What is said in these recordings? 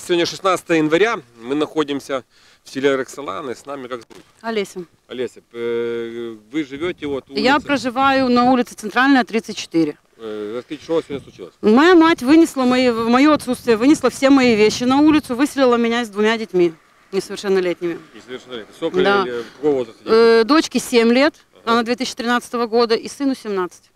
Сегодня 16 января, мы находимся в селе Роксоланы, с нами как зовут? Олеся. Олеся, э, вы живете вот улице, Я проживаю на улице Центральная, 34. э, Расскажите, что сегодня случилось? Моя мать вынесла мои, в мое отсутствие, вынесла все мои вещи на улицу, выселила меня с двумя детьми несовершеннолетними. Несовершеннолетний. Сколько Да. или какого возраста? Э, дочке 7 лет, она 2013 года, и сыну 17.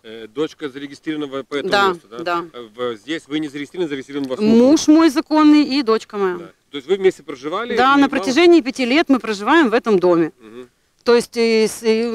Э, Дочка зарегистрирована по этому Да, месту, да? да. Э, в- Здесь вы не зарегистрированы, зарегистрирован ваш муж. Муж мой законный и дочка моя. Да. То есть вы вместе проживали? Да, на протяжении пяти лет мы проживаем в этом доме. Мгм. То есть э,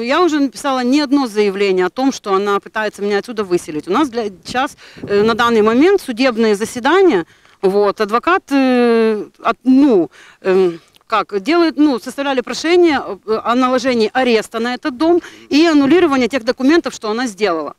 я уже написала не одно заявление о том, что она пытается меня отсюда выселить. У нас для, сейчас на данный момент судебные заседания. Вот, адвокат, ну, эм, как, делает, ну, составляли прошение э, о наложении ареста на этот дом и аннулирование тех документов, что она сделала.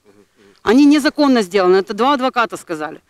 Они незаконно сделаны, это два адвоката сказали.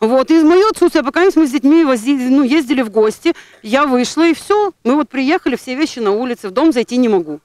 Вот, и мое отсутствие, пока мы с детьми возили, ну, ездили в гости, я вышла и все. Мы вот приехали, все вещи на улице, в дом зайти не могу.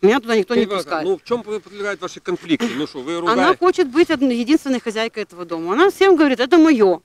Меня туда никто не пускает. Ну, в чем подвигают ваши конфликты? Ну что, вы Она ругаете? хочет быть единственной хозяйкой этого дома. Она всем говорит, это мое.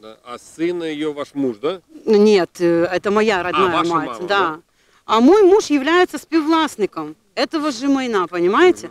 Да. А сын ее ваш муж, да? Нет, э, это моя родная А, мать. мама, да. да? А мой муж является співвластником этого же майна, понимаете?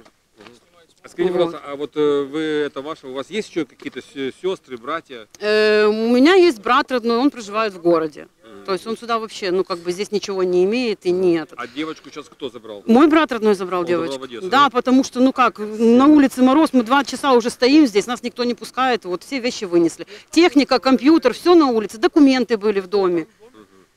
А скажите, Вот. пожалуйста, а вот э, вы, это ваше, у вас есть еще какие-то сестры, братья? Э, у меня есть брат родной, он проживает в городе. То есть он сюда вообще, ну, как бы здесь ничего не имеет и нет. А девочку сейчас кто забрал? Мой брат родной забрал Он забрал девочку. в Одессу, да, да? потому что, ну как, на улице мороз, мы два часа уже стоим здесь, нас никто не пускает, вот все вещи вынесли. Техника, компьютер, все на улице, документы были в доме.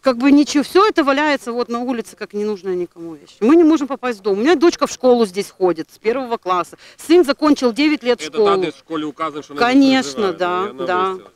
Как бы ничего, все это валяется вот на улице, как ненужная никому вещь. Мы не можем попасть в дом. У меня дочка в школу здесь ходит с первого класса. Сын закончил 9 лет Этот школу. адрес в школе указан, что Конечно, да, да. выставила.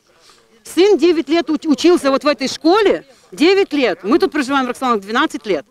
Сын 9 лет уч- учился вот в этой школе, 9 лет. Мы тут проживаем в Роксоланах 12 лет.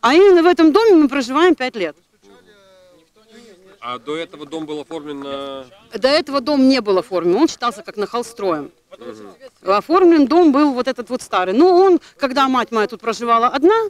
А именно в этом доме мы проживаем 5 лет. А до этого дом был оформлен на... До этого дом не был оформлен, он считался как нахалстроем. Оформлен дом был вот этот вот старый. Но он, когда мать моя тут проживала одна,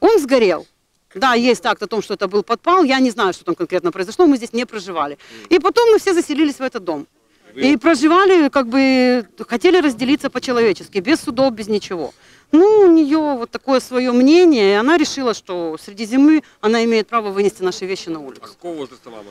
он сгорел. Да, есть акт о том, что это был подпал. Я не знаю, что там конкретно произошло, мы здесь не проживали. И потом мы все заселились в этот дом. И проживали, как бы, хотели разделиться по-человечески, без судов, без ничего. Ну, у нее вот такое свое мнение, и она решила, что среди зимы она имеет право вынести наши вещи на А улицу. какого возраста мама?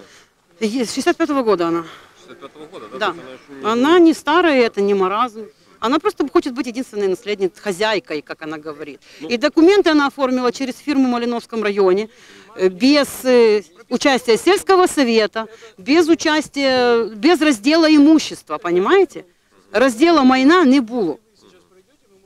Есть, 65-го года она. 65 года, да? Да. Она не- Она не старая, это не маразм. Она просто хочет быть единственной наследницей, хозяйкой, как она говорит. И документы она оформила через фирму в Малиновском районе, э, без э, участия сельского совета, без участия, без раздела имущества, понимаете? Раздела майна не было.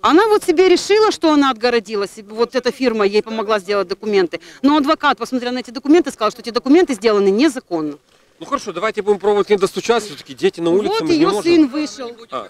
Она вот себе решила, что она отгородилась, вот эта фирма ей помогла сделать документы. Но адвокат, посмотрел на эти документы, сказал, что эти документы сделаны незаконно. Ну хорошо, давайте будем пробовать к ней достучаться. Все-таки дети на улице, вот мы же не ее можем. сын вышел. А.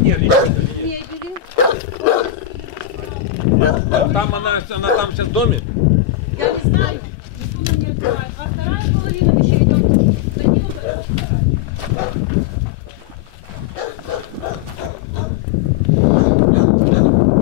Мебели. Там она, она там сейчас в доме? Я не знаю, никто нам не открывает. А вторая половина вещей идет за ним, это вторая.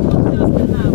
Вот вся остальная.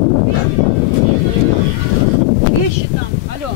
Вещи там. Алло.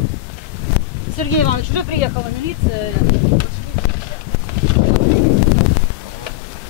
Сергей Иванович, уже приехала милиция.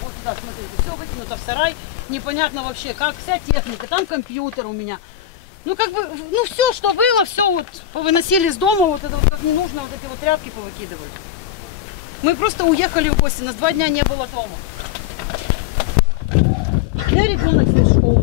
Вот сюда, смотрите, все выкинуто в сарай. Непонятно вообще, как вся техника, там компьютер у меня. Ну, как бы, ну, все, что было, все вот повыносили из дома, вот это вот как не нужно, вот эти вот тряпки повыкидывали. Мы просто уехали в гости, нас два дня не было дома. Меня ребенок здесь в школу.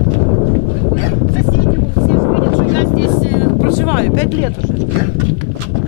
Соседи вот все видят, что я здесь э, проживаю, пять лет уже.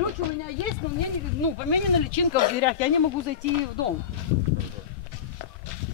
Ключ у меня есть, но мне не, ну, поменена личинка в дверях, я не могу зайти в дом.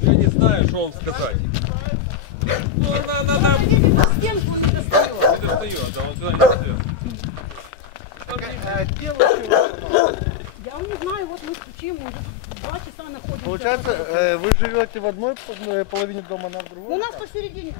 Я не знаю, что вам сказать. Ну, она, она, она Видите, стенку не достает. не достает, да, он сюда не достает. Я не знаю, вот мы стучим, уже два часа находимся. Получается, э, вы живете в одной э, половине дома, она в другой? У нас посередине.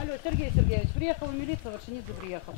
Алло, Сергей Сергеевич, приехала милиция, Варшинидзе приехал.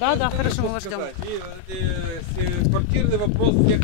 Да, да, хорошо, мы вас ждем. И, э, э, квартирный вопрос всех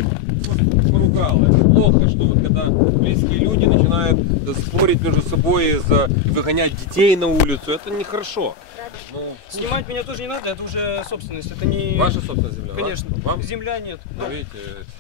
поругал. Это плохо, что вот когда близкие люди начинают э, спорить между собой, за выгонять детей на улицу, это нехорошо. Ну, Снимать меня тоже не надо, это уже собственность, это не... ваша собственная земля? Конечно. ваша? Вам? Земля нет. Ну, видите,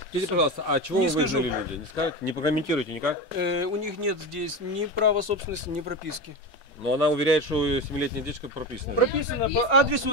скажите, пожалуйста, а чего Не вы скажу. людей? Не скажете, не прокомментируете никак? Э, у них нет здесь ни права собственности, ни прописки. Но она уверяет, что ее семилетняя девочка прописана. Прописано по адресу,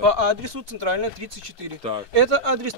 по адресу Центральная 34. Так, Это адрес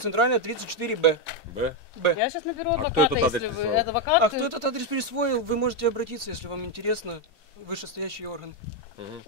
Центральная 34Б. Б. Б. Я сейчас наберу А кто адвоката, этот адрес если вы адвокат. А кто этот адрес присвоил, вы можете обратиться, если вам интересно, вышестоящий орган. Мгм.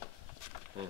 Мгм.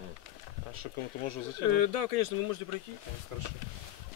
А что, кому-то можно зайти? Э, да, конечно, вы можете пройти. Хорошо.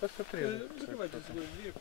Так Э, отрезать. закрывайте дверь.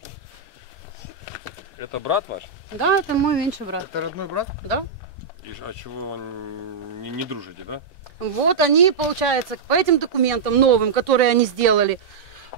Это брат ваш? Да, это мой меньший брат. Это родной брат? Да. И ж- а чего он не, не дружите, да? Вот они, получается, по этим документам новым, которые они сделали,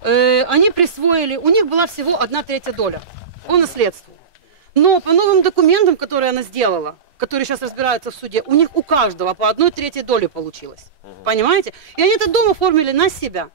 э, они присвоили, у них была всего одна третья доля по наследству. Но по новым документам, которые она сделала, которые сейчас разбираются в суде, у них у каждого по одной третьей доли получилось. Понимаете? И они этот дом оформили на себя.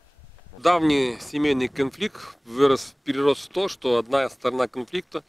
Давний семейный конфликт вырос, перерос в то, что одна сторона конфликта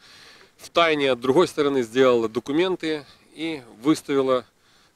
в тайне от другой стороны сделала документы и выставила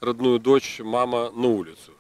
родную дочь мама на улицу.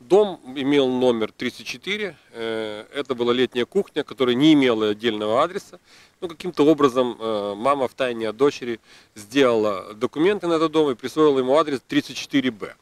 Дом имел номер 34, э, это была летняя кухня, которая не имела отдельного адреса. Ну, каким-то образом э, мама в тайне от дочери сделала документы на этот дом и присвоила ему адрес 34Б,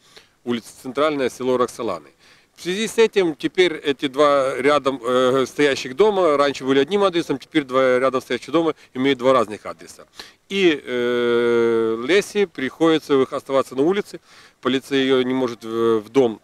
улица Центральная, село Роксоланы. В связи с этим теперь эти два рядом э, стоящих дома, раньше были одним адресом, теперь два рядом стоящих дома имеют два разных адреса. И э, Лесе приходится их оставаться на улице, полиция ее не может в, в дом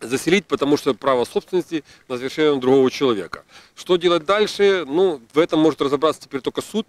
заселить, потому что право собственности на совершенно другого человека. Что делать дальше? Ну, в этом может разобраться теперь только суд.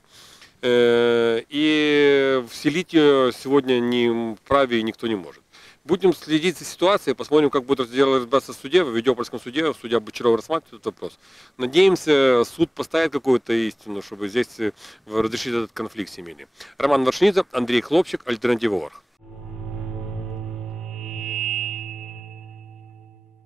Э, И вселить ее сегодня не вправе и никто не может. Будем следить за ситуацией, посмотрим, как будет разбираться в суде, в Ведёпольском суде, судья Бочаров рассматривает этот вопрос. Надеемся, суд поставит какую-то истину, чтобы здесь э, разрешить этот конфликт семейный. Роман Варшнидзе, Андрей Хлопчик, Альтернатива.орг.